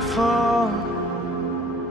fall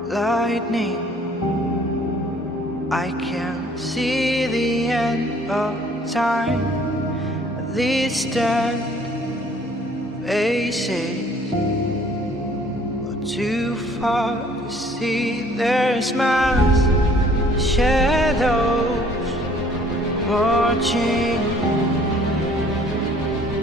lightning. I can see the end of time. These dead faces are too far to see. their smiles, shadows watching,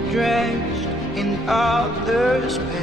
drenched in others' pain.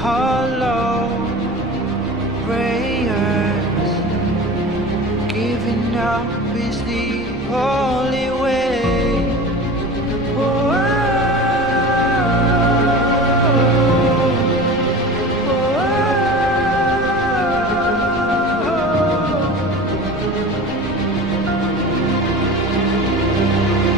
Hollow prayers, giving up is the only way.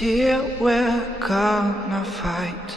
Still we're gonna fight.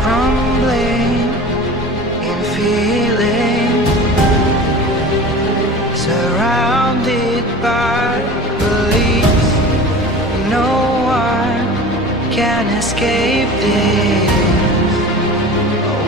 Crumbling in feeling Surrounded by beliefs. No one can escape this.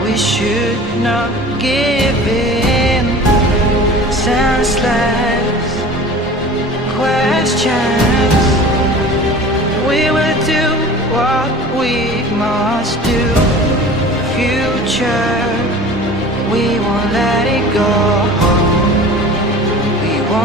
We should not give in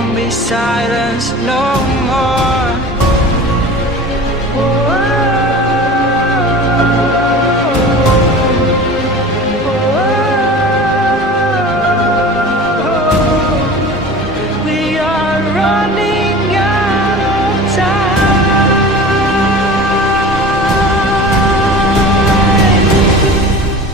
won't be silenced no more.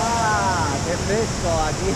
Ah, que fresco aqui.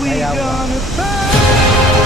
We gonna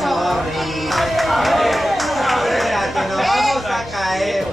vamos a que nos vamos a caer.